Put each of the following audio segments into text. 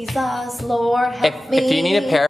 Jesus, Lord, help If, me. if you need a pair.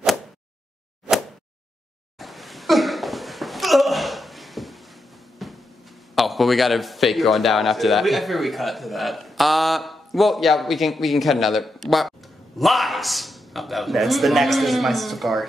Oh, well, we got a fake going down after We, I that. figure we cut to that. Uh, well, yeah, we can we can cut another. Well, Lies! Oh, that was That's the next is my cigar.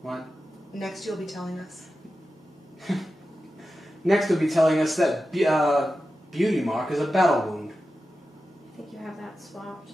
What? Next, you'll be telling us. Next, you'll be telling us that uh, Beauty Mark is a battle wound. I think you have that swapped.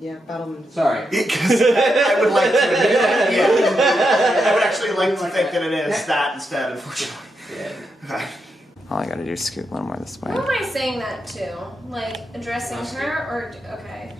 Yeah, Battleman. Sorry. Because I would like to admit that. Yeah. I would actually like to think that it is that instead, unfortunately. Yeah. all I gotta do is scoot one more this way. Who am I saying that to? Like addressing her or okay?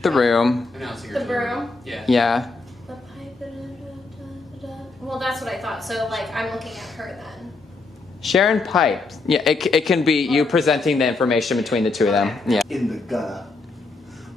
The room. Announcing The room? Yeah. Yeah. The pipe. da, da, da, da, da. Well, that's what I thought. So like I'm looking at her then. Sharon Pipes. Yeah, it, it can be you presenting the information between the two of them. Yeah. In the gutter.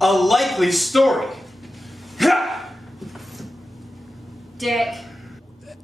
A likely story. Ha! Dick.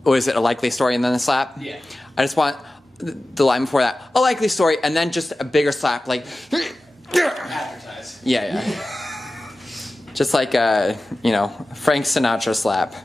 Or is it a likely story and then a slap? Yeah. I just want the line before that. A likely story and then just a bigger slap, like. Advertise. Yeah, yeah. Just like a, you know, Frank Sinatra slap.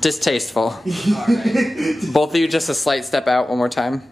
Distasteful. Alright. Both of you just a slight step out one more time.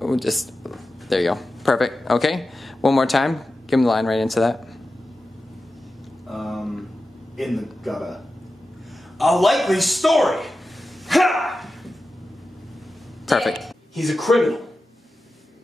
Ooh, just there you go. Perfect. Okay. One more time. Give him the line right into that. In the gutter. A likely story. Ha! Perfect. He's a criminal.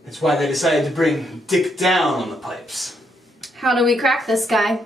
That's why they decided to bring Dick down on the pipes. How do we crack this guy?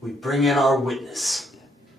We bring in our witness.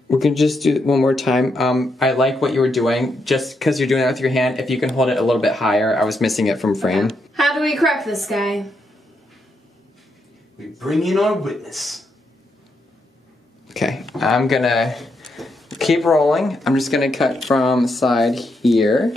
We can just do it one more time. Um, I like what you were doing. Just because you're doing that with your hand, if you can hold it a little bit higher, I was missing it from frame. How do we crack this guy? We bring in our witness. Okay, I'm gonna keep rolling. I'm just gonna cut from side here.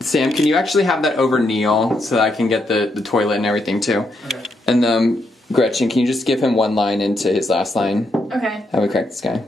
Sam, can you actually have that over Neil so that I can get the, the toilet and everything too? Okay. And um, Gretchen, can you just give him one line into his last line? Okay. How do we crack this guy?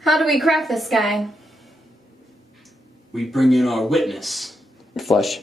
How do we crack this guy? We bring in our witness. Flush.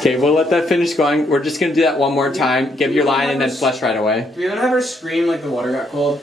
Okay, we'll let that finish going. We're just gonna do that one more time. Give your line and then flush right away. Do we want to have her scream like the water got cold?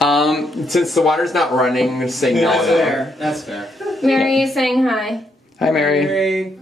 Um, since the water's not running, I'm just saying no. That's no. fair. That's fair. Mary is saying hi. Hi, Mary. Mary.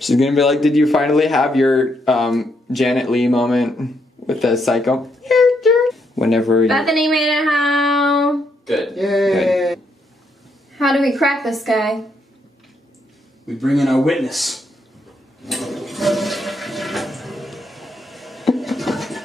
She's gonna be like, "Did you finally have your um, Janet Leigh moment with the psycho?" Whenever you... Bethany made it how? good. Yay. How do we crack this guy? We bring in our witness.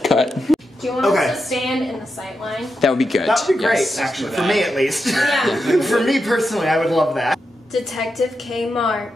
Cut. Do you want Okay. us to stand in the sight line? That would be good. That would be great, Yes. actually. For me, at least. Yeah. For me personally, I would love that. Detective K. Mart.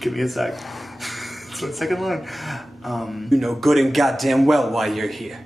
Give me a sec. It's my second line. Um, You know good and goddamn well why you're here.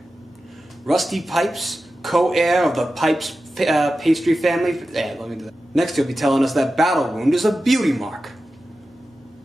Rusty Pipes, co-heir of the Pipes uh, pastry family. Eh, let me do that. Next, you'll be telling us that battle wound is a beauty mark.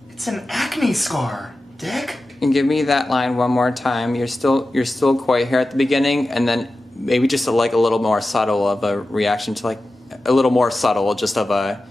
it's an acne scar, Dick. And give me that line one more time. You're still you're still coy here at the beginning, and then maybe just a, like a little more subtle of a reaction to like a little more subtle, just of a.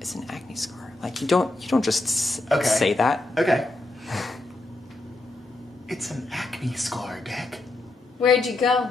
It's an acne scar. Like you don't you don't just Okay. say that. Okay. It's an acne scar, Dick. Where'd you go?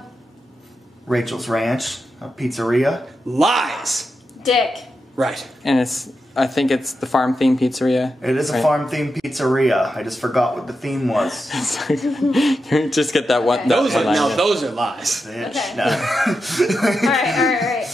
Rachel's Ranch, a pizzeria. Lies. Dick. Right. And it's I think it's the farm themed pizzeria. It is a farm themed pizzeria. I just forgot what the theme was. just get that one. that Those are line. now those are lies. Bitch. Okay. No. Alright, alright, alright.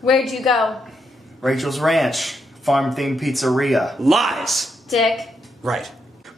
Where'd you go? Rachel's Ranch, farm themed pizzeria. Lies. Dick. Right.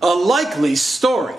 A likely story.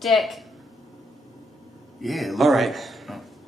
Dick. Yeah. look All right.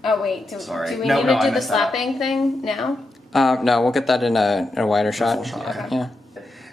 Oh wait, do, Sorry. do we No, need no, to I do the messed that slapping thing now? Uh, no, we'll get that in a, in a wider shot. shot, Yeah, okay. yeah.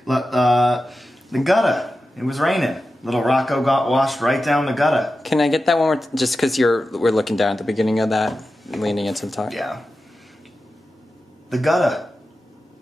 Look, uh, the gutter. It was raining. Little Rocco got washed right down the gutter. Can I get that one more? T- just because you're we're looking down at the beginning of that, leaning into the top. Yeah. The gutter.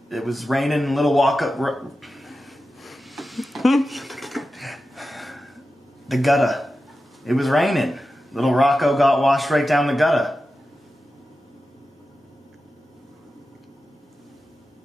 It was raining. Little walk up. Ro- the gutter. It was raining. Little Rocco got washed right down the gutter.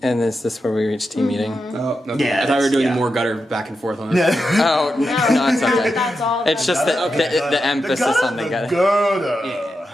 And is this where we reach team meeting? Mm-hmm. Oh, okay. Yeah, I thought we were doing yeah. more gutter back and forth on this. Oh no, no, it's okay. That's all. It's just the, the, the emphasis on the gutter. gutter.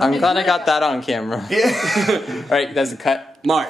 I'm glad I got that on camera. Yeah. All right, that's a cut. Mark.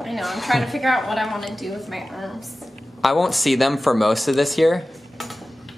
I know. I'm trying to figure out what I want to do with my arms. I won't see them for most of this year.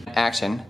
Action.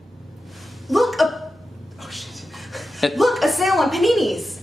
Look, a, oh shit. It- Look, a sale on paninis.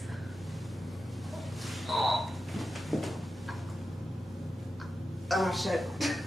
Oh shit.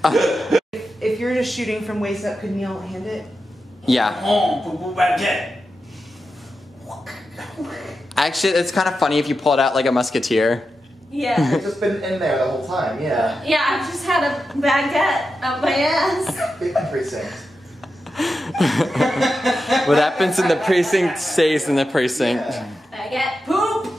Ah. if, if you're just shooting from waist up, could Neil hand it? Yeah. Oh. Actually, it's kind of funny if you pull it out like a musketeer. Yeah. It's just been in there the whole time, yeah. Yeah, I've just had a baguette up my ass. Big precinct. What happens in the precinct stays in the precinct. Baguette poop.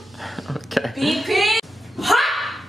Okay. BP. Ha!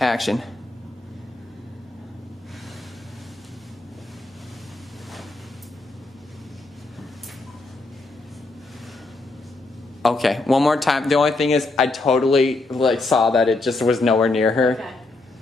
Action. Okay, one more time. The only thing is, I totally like saw that it just was nowhere near her. Okay.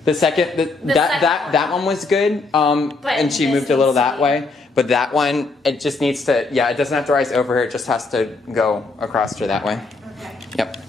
The second, the, that second that one. that one was good. Um, But and she moved a little that way. But that one, it just needs to. Yeah, it doesn't have to rise over her. It just has to go across her that way. Okay. Yep.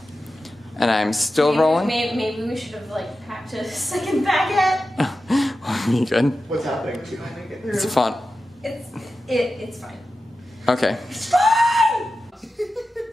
And I'm still maybe, rolling. Maybe, maybe we should have like packed a second baguette. you good? What's happening? It's fun. It's it, it's fine. Okay. It's fine.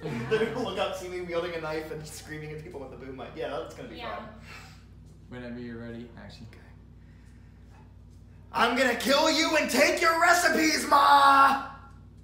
They're gonna look up, see me wielding a knife and screaming at people with a boom mic. Yeah, that's gonna be Yeah. fun. Whenever you're ready, action. I'm gonna kill you and take your recipes, Ma!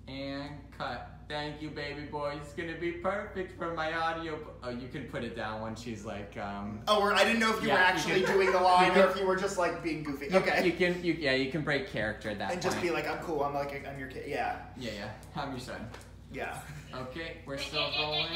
And cut. Thank you, baby boy. It's gonna be perfect for my audio. Oh, you can put it down when she's like, um. Oh, I didn't know if you Yeah, were you actually can- doing the line you or if you were just like being goofy. You, okay. You can, you, yeah, you can break character at that and point. just be like, I'm cool. I'm like, I'm your kid. Yeah, yeah, yeah. I'm your son. yeah. Okay, we're still rolling.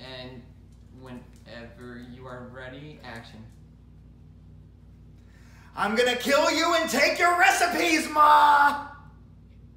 And whenever you are ready, action. I'm gonna kill you and take your recipes, Ma!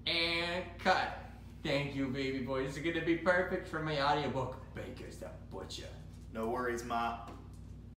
And cut. Thank you, baby boy. This is gonna be perfect for my audiobook. Baker's the butcher. No worries, Ma.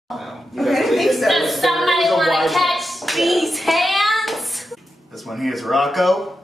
Okay, I think so. Does somebody It was a want wise to catch these hands? This one here is Rocco.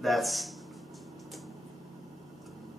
That's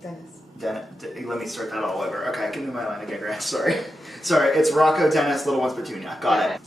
Dennis. Den- D- let me start that all over. Okay, I can do my line again, Grant. Sorry. Sorry, it's Rocco, Dennis, Little One's Petunia. Got it.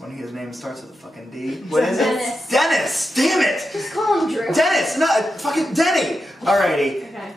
This his name starts with a fucking D. What is Dennis. it? Dennis! Damn it! Just call him Drew. Dennis! No, uh, fucking Denny! Alrighty. Okay.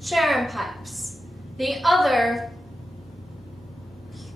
Sharon Pipes. The other.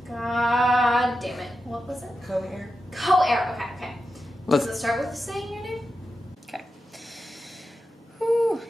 God damn it. What was it? Co-heir. Co heir. Okay, okay. Let's- Does it start with saying your name? Okay. Whew.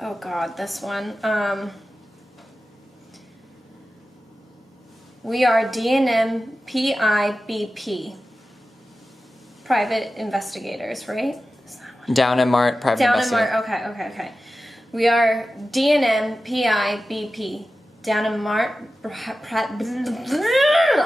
Oh god, this one. Um. We are DNM PIBP. Private investigators, right? Is that what Down and Mart, private down investigator. Mart. Okay, okay, okay. We are DNM PIBP. Down in Mart. I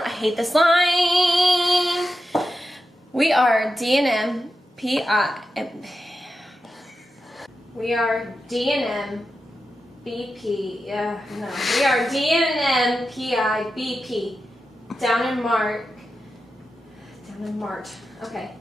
hate this line. We are DNM PI. We are DNM BP. Yeah, no. We are DNM PIBP. Down in Mart. Down in Mart. Okay.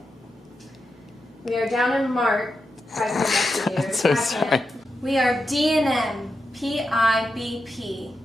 We are down in Mart. Private investigators. so I sorry. We are DNM PIBP.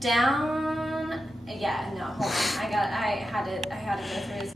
Down. Yeah, no, hold on. I got. I had to. I had to go through.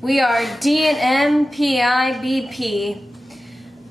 We are DNM PIBP.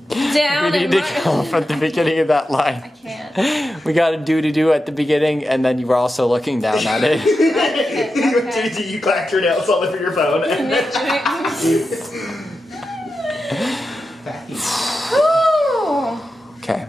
Down We in need to Mart. go from the beginning of that line. I line. can't. We got a do to do at the beginning, and then you were also looking down at it. Okay. you clacked your nails all over your phone. Okay.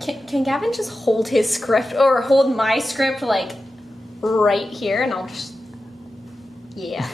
Can, can Gavin just hold his script or hold my script like right here and I'll just. Yeah.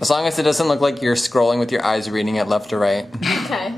As long as it doesn't look like you're scrolling with your eyes reading it left to right. Okay.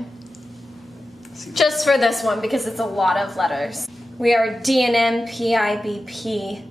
Just for this one because it's a lot of letters. We are DNM PIBP.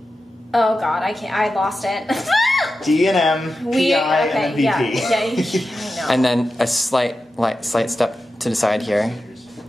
Oh god, I can't. I lost it. D and we PI, okay, and then yeah, yeah, And then a slight, light, slight step to the side here.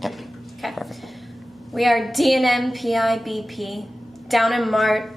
Yep. Okay. Perfect. We are DNM PIBP. Down in Mart,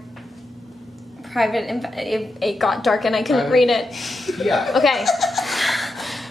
private. Inv- it, it got dark and I couldn't read it. Yeah. Okay.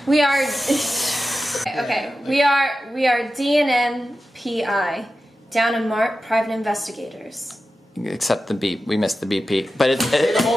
We are. Okay, we are we are DNM PI, Down and Mart Private Investigators. Except the beep. We missed the beep beep. But it's it, God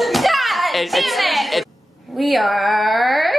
it, damn it's- it! it- We are.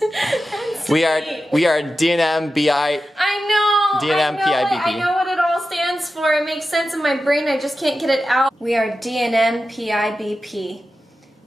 we are we are DNM BI. I know. DNM I know, I know what it all stands for. It makes sense in my brain. I just can't get it out. We are DNMPIBP.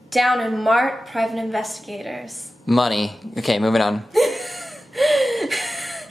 Down and Mart Private Investigators. Money. Okay, moving on.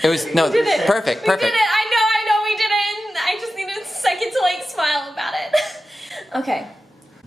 It was no did it. perfect, We perfect. did it. I know. I know. We did it. And I just needed a second to like smile about it. okay.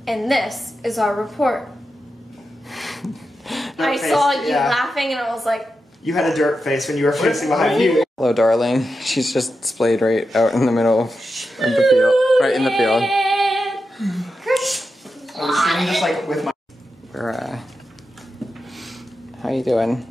And this is our report. I face, saw you yeah. laughing, and I was like, You had a dirt face when you were facing behind you. Hello, darling. She's just splayed right out in the middle of the field, right in the field. I was sitting just like with my. We're, uh, how you doing?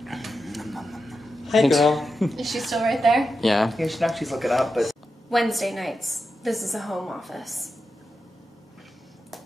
Hi, girl. Is she still right there? Yeah. Yeah, she's she's looking up, but Wednesday nights. This is a home office.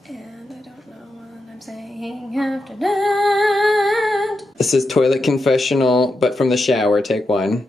And I don't know what I'm saying after that. This is toilet confessional, but from the shower. Take one,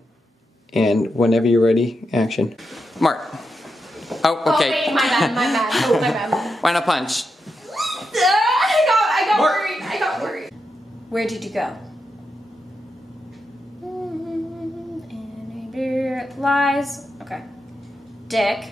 and whenever you're ready, action. Mark. Oh, Oh, okay. wait, my bad, my bad. Oh, my bad. Why not punch? I got, I got worried. I got worried. Where did you go? Lies. Okay. Dick.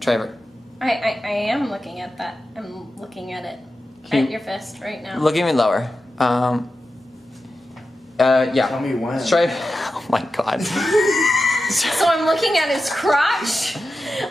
Trevor. I, I, I am looking at that. I'm looking at it. Can At your fist right now. Look at me lower. Um. Uh, yeah. tell me when. Try. Oh my god. So I'm looking at his crotch.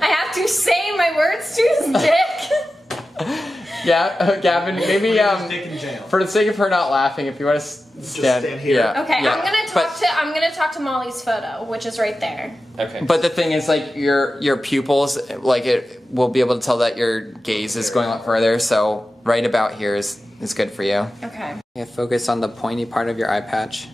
I have to say my words to his dick. yeah, uh, Gavin. Maybe um, Dick in jail. for the sake of her not laughing, if you want to stand, stand here. Yeah. Okay, yeah. I'm gonna talk But- to I'm gonna talk to Molly's photo, which is right there. Okay. But the thing is, like your your pupils, like it will be able to tell that your gaze is going a lot further. So right about here is is good for you. Okay. Yeah, focus on the pointy part of your eye patch.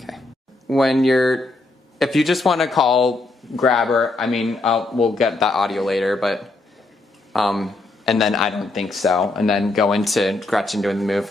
Okay. When you're, if you just want to call grabber, I mean, I'll, we'll get that audio later, but, um, and then I don't think so, and then go into Gretchen doing the move,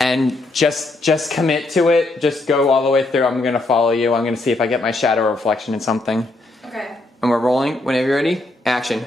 and just just commit to it. Just go all the way through. I'm gonna follow you. I'm gonna see if I get my shadow reflection in something, Okay. and we're rolling. Whenever you're ready, action.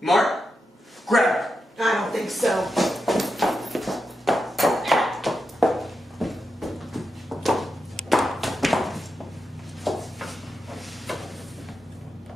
Mark, grab. I don't think so.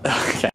Okay.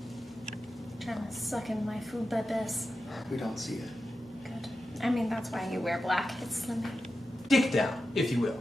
Trying to suck in my food bebes. We don't see it. Good. I mean that's why you wear black. It's slimming. Dick down, if you will.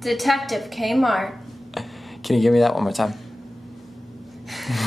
Detective Kmart. Can you give me that one more time?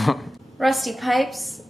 Rusty Pipes.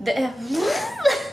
The,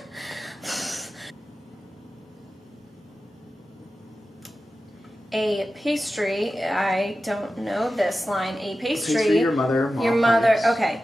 a pastry. I don't know this line. A pastry. Pastry, your mother, Your mother. pipes. Okay.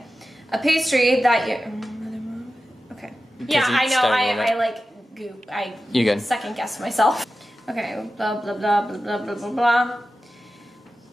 A pastry that your mm, mother. mom- Okay. Yeah, you I know. started I. I like goop. I You good? second guess myself. Okay. Blah blah blah blah blah blah blah blah.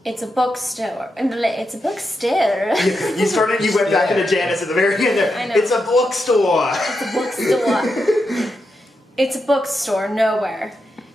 It's a bookstore. It's a bookstore. You started. You went back into Janice at the very end there. I know. It's a bookstore. It's a bookstore. it's a bookstore nowhere.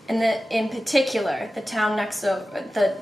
And the in particular, the town next over the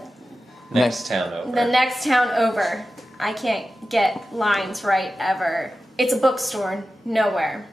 Next town over. the next town over. I can't get lines right ever. It's a bookstore nowhere.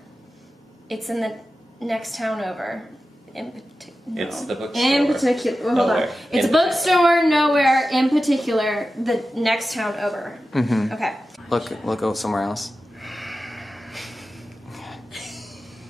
It's in the next town over. In partic- no. It's the bookstore. In particular, hold on. It's In a bookstore nowhere. In particular, the next town over. Mm-hmm. Okay. Look, look go somewhere else.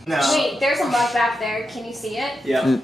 No. Wait, there's a mug back there. Can you see it? Yeah.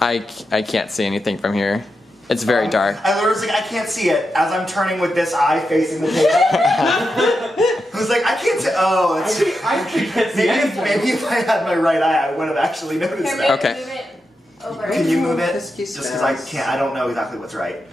I, I can't see anything from here. It's very dark. I literally was like, I can't see it as I'm turning with this eye facing the table. I was like, I can't see. Oh, it's. I can't see Maybe if, maybe if I had my right eye, I would have actually noticed Here, that. move, Okay. move it over. Can you move it? Pesky Just because I can't, I don't know exactly what's right,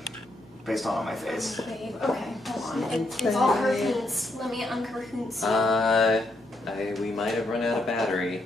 based on my face. Babe, okay, hold on. It's all cartoons. Let me uncurtoons. Uh, I, we might have run out of battery.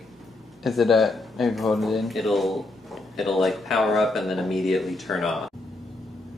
Is it a? Maybe hold it in. It'll, it'll like power up and then immediately turn off.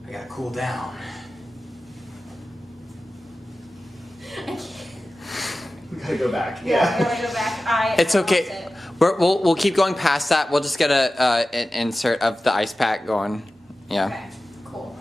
I gotta cool down. we gotta go back. I Yeah. gotta go back. I. It's okay. it. We're, we'll we'll keep going past that. We'll just get a uh, an insert of the ice pack going. Yeah. Okay. Cool.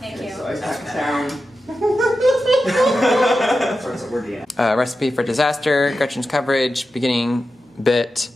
Thank you. So ice pack down. Starts at. Uh, recipe for disaster. Gretchen's coverage. Beginning bit.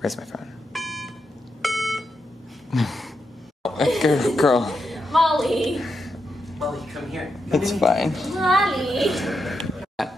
Where's my phone? girl, girl, Molly. Molly, come here. it's fine. Molly.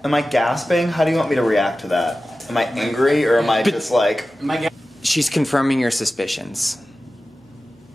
Am I gasping? How do you want me to react to that? Am I angry or am I But- just like, My guy. She's confirming your suspicions.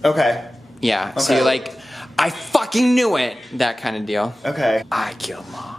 okay, Yeah. So you're like, I fucking knew it. That kind of deal. okay. I killed mom.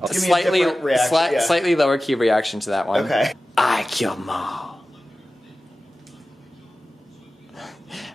A a slightly, sli- yeah. slightly lower key reaction to that one. Okay. I killed mom.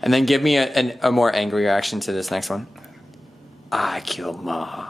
And then give me a, an, a more angry reaction to this next one. I killed mom.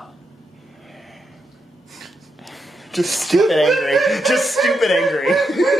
Just stupid angry. Just stupid angry.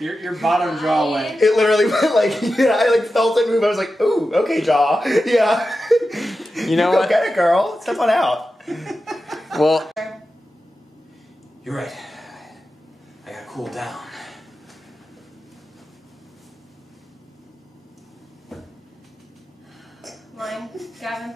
Your, your bottom jaw went. It literally went like, yeah, I like felt it move. I was like, ooh, okay, jaw. Yeah. You know Go what? get it, girl. Step on out. Well, You're right. I gotta cool down. Mine. Gavin.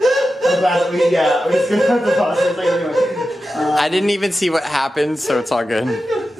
I'm glad that we, yeah, we're just gonna have to pause this like, anyway. I didn't even see what happened, so it's all good.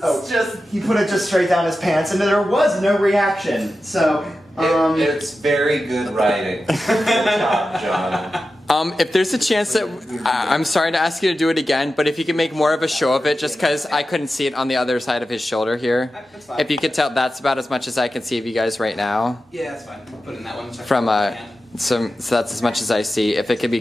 Oh, just, he put it just straight down his pants and there was no reaction. So, um, It- it's very good writing. Good job, John. Um, if there's a chance that I I'm sorry to ask you to do it again, but if you can make more of a show of it, just because I couldn't see it on the other side of his shoulder here. If you could tell, that's about as much as I can see of you guys right now. Yeah, that's fine. Put in that one. so I From uh, can- so, so that's as much as I see. If it could be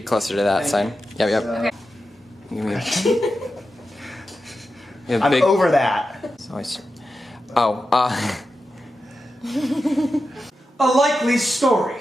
closer to that sign. Yep, yep. Okay. Give me a- You have I'm big- over that. so I s- Oh, uh, A likely story.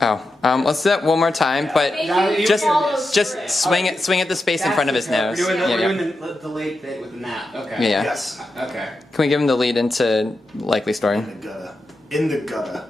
oh. Um, let's do that one more time, but Make Now you you just just through. swing it, swing at the space in front of his nose. We're doing, the, Yeah, we're yeah. doing the, the late bit with the nap. Okay. Yeah, yeah. Yes. Okay. Can we give him the lead into likely story? In the gutter. In the gutter.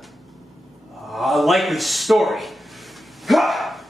A likely story. Ha!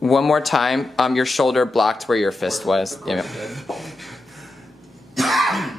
One more time. Um, your shoulder blocked where your fist was. Yeah, yeah.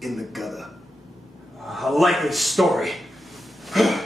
In the gutter. A likely story.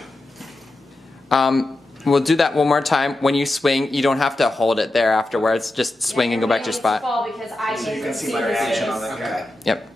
Um, we'll do that one more time. When you swing, you don't have to hold it there afterwards. Just swing and go back to your spot. Fall because I So you can see my reaction on that. Okay. Yep.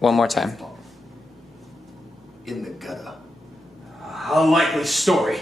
One more time. In the gutter. A likely story.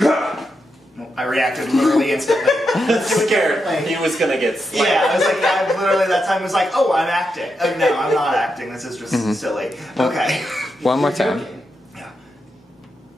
Well, I reacted literally instantly. Let's do it Scared. differently. He was gonna get slapped. Yeah, I was like, I literally that time was like, oh, I'm acting. Oh, no, I'm not acting. This is just mm-hmm. silly. Oh. Okay. One more time. Yeah.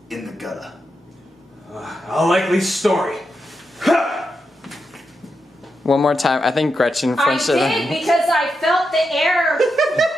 In the gutter. A likely story. One more time. I think Gretchen I did because I felt the air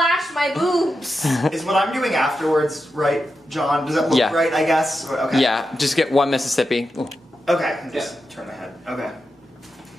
flash my boobs. Is what I'm doing afterwards right, John? Does that look Yeah. right? I guess. Okay. Yeah, just get one Mississippi. Ooh. Okay. and Just turn my head. Okay.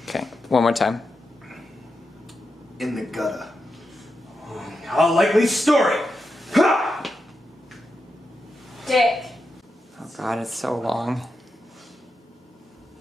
Okay, one more time. In the gutter. A likely story. Ha! Dick. Oh god, it's so long.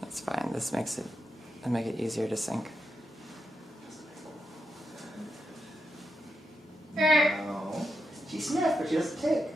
That's fine. This makes it, it'll make it easier to sync. No. She sniffed, but she doesn't tick.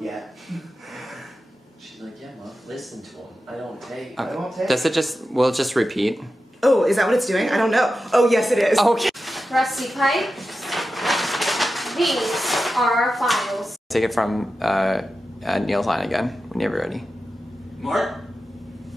Yeah. She's like, yeah, mom, listen to him. I don't take. I won't take. Does it just? Will it just repeat? Oh, is that what it's doing? I don't know. Oh, yes, it is. Okay. Rusty pipes. These are our files. Take it from uh, uh, Neil's line again whenever you're ready. Mark.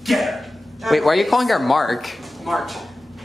Get her. Wait, why are you calling her Mark? Mark.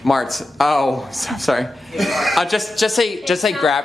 Mart. Oh, so, sorry. Uh, just just say just say grab.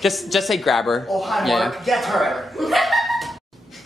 Just just say grab her. Oh, hi, Yeah. Mark. Get her.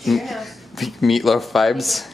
Your nose. Meatloaf vibes.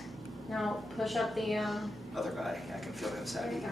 No, push up the um. Other guy. I can feel him There you saggy. go.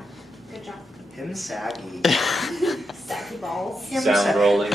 Good job. Him saggy. Sacky balls. Sound rolling.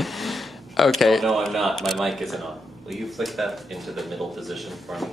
Okay. Oh, no, I'm not. My mic isn't on. Will you flick that into the middle position for me?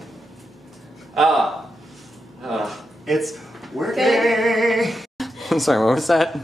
Ah. Ah. It's working. I'm sorry. What was that?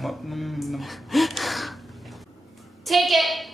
Take it.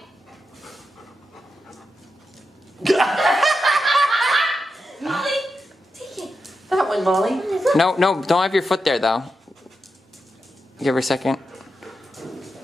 Molly, take it. That one, Molly. No, no, don't have your foot there though. Give her a second.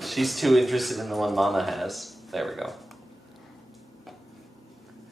She's too interested in the one Mama has. There we go.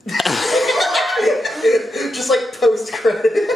Just like post credit.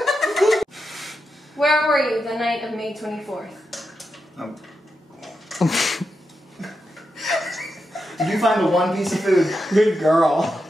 Where were you the night of May 24th? Um. Did you find the one piece of food? Good girl.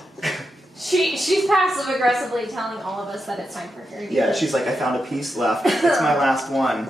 She she's passive aggressively telling all of us that it's time for her. to Yeah, she's like, I found a piece left. It's my last one.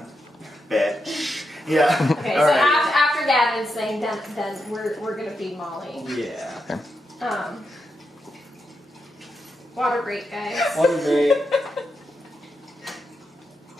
Bitch. Yeah. Okay, so Alright. after, after Gavin's thing, then then we're we're gonna feed Molly. Yeah. Um, water break, guys. Water break.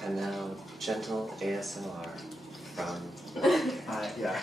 And now, gentle ASMR from. Uh, yeah.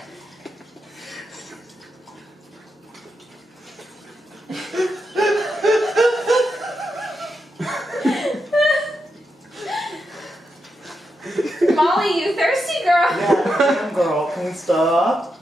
Molly, you thirsty girl? Yeah, damn girl, can we stop?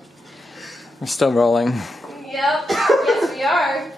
We're still rolling. Yep. Yes, we are.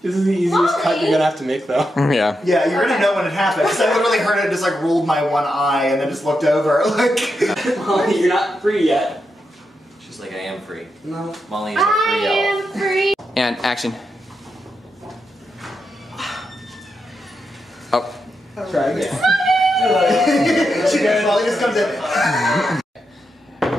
This is the easiest cut you're gonna have to make though. Yeah. Yeah, you're gonna know when it happened because I literally heard it just like rolled my one eye and then just looked over like. Molly, you're not free yet. She's like, I am free. No. Molly is a I free elf. am free. And action. Oh, Try again. she Molly just comes in.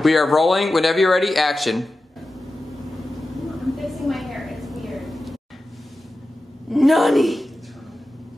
we are rolling. Whenever you're ready, action. I'm fixing my hair. It's weird. Nani.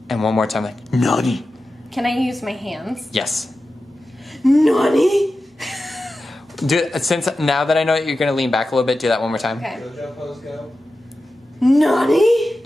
And one more time, like nani. Can I use my hands? Yes. Nani. Do since now that I know that you're gonna lean back a little bit. Do that one more time. Okay. Go. Nani.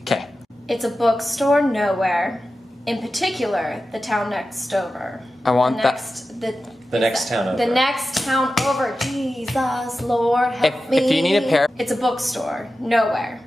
Okay. It's a bookstore nowhere. In particular, the town next over. I want the that- next, The, The next town over. The next town over. Jesus, Lord, help If- me. if you need a pair- It's a bookstore nowhere.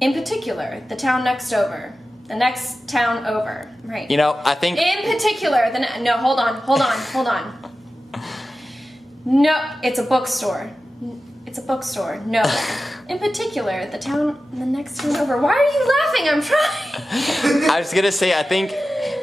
In particular, the town next over. The next town over. Right. You know, I think In particular, the ne- no, hold on, hold on, hold on. No, it's a bookstore. It's a bookstore. No. In particular, the town, the next town over. Why are you laughing? I'm trying. I was gonna say I think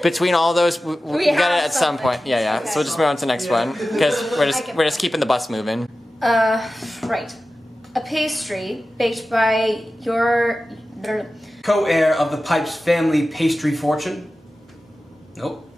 between all those we, we, We got it at some point. Yeah, yeah. Okay. So we'll just move on to the next one because we're just we're just keeping the bus moving. Uh, right. A pastry baked by your. Co-heir of the Pipes family pastry fortune. Nope.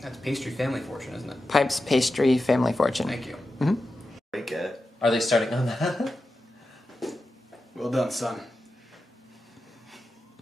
That's pastry family fortune, isn't it? Pipes, pastry, family fortune. Thank you. Mm-hmm. Break it. Are they starting on that? Well done, son.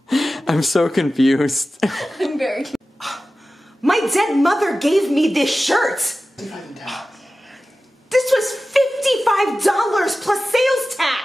I'm so confused. I'm very. My dead mother gave me this shirt. This was $55 plus sales tax.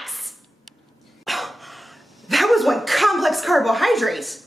That was one complex carbohydrate.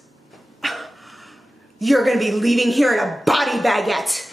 You're gonna be leaving here in a body baguette.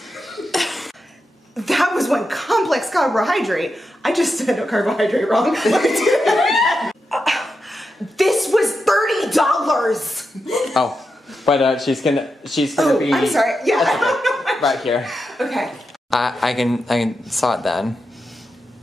That was one complex carbohydrate. I just said a carbohydrate wrong. Let me do that again. This was $30. oh, but uh, she's gonna she's gonna Oh, be. I'm sorry. Yeah. Right here. okay. I I can I can saw it then.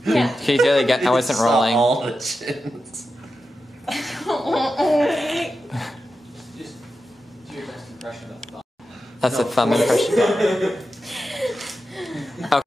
Yeah. Can you really get? I wasn't Saw rolling. All the. Just do your best impression of thought. That's a thumb impression.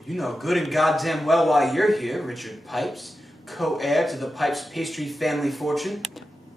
You know good and goddamn well why you're here, Richard Pipes, co-heir to the Pipes pastry family fortune.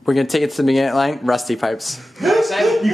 We're gonna take it to the beginning line. Rusty pipes. You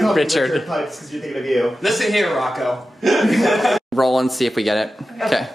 call me Richard. Richard Pipes because you're thinking of you. Listen here, Rocco. Roll and see if we get it. Okay.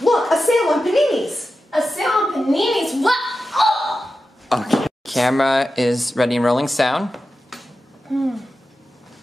Look, a sale on paninis. A sale on paninis. What? Oh! Okay. Camera is ready and rolling. Sound.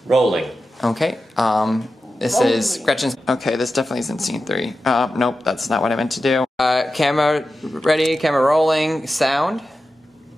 Rolling. Okay. Um, this is Gretchen's. Okay, this definitely isn't scene three. Uh, nope, that's not what I meant to do. Uh, camera ready. Camera rolling. Sound.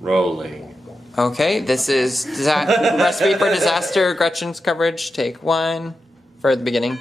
Rolling. Okay, this is disa- recipe for disaster. Gretchen's coverage. Take one for the beginning.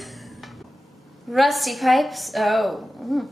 Rusty pipes. Oh. mm.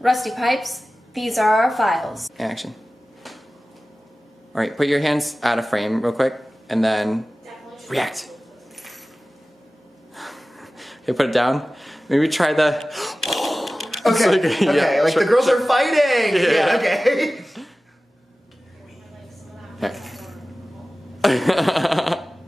Rusty pipes. These are our files. Action. All right, put your hands out of frame real quick and then react. okay, put it down. Maybe try the. okay. Like, okay. Like sure, the girls sure. are fighting. Yeah. yeah okay.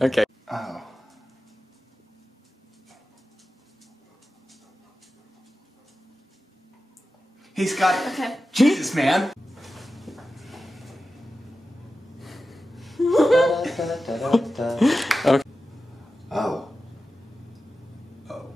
okay. Oh. He's got. Okay. Jesus, man. Oh. Oh.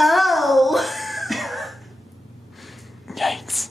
Oh. Yikes.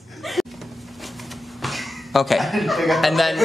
Okay. And then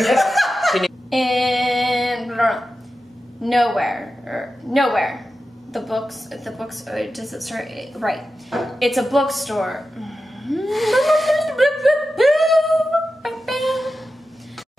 and. nowhere or nowhere. The books. The books. uh, Does it start right? It's a bookstore.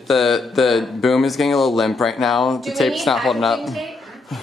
the the boom is getting a little limp right now. The Do we tape's not holding up. tape?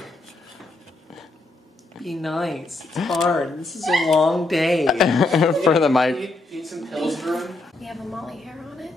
Be nice. It's hard. This is a long day. For the mic. Need, need some pills, Varun? We have a Molly hair on it.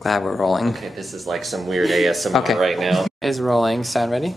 Glad we're rolling. okay, this is like some weird ASMR Okay. right now. Is rolling. Sound ready?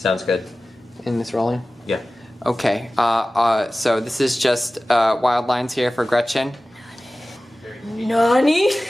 Sounds good. In this rolling. Yeah. Okay. Uh, uh, so this is just uh, wild lines here for Gretchen. Nani?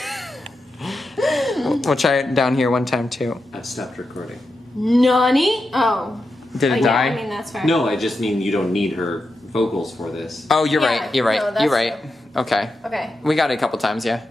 We'll try it down here one time too. I stopped recording. Nani? Oh. Did oh, it yeah, die? I mean that's fair. No, I just mean you don't need her vocals for this. Oh, you're Yeah, right. You're right. no, you're right. Okay. Okay. We got it a couple times, yeah.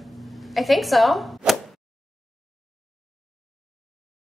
I think so.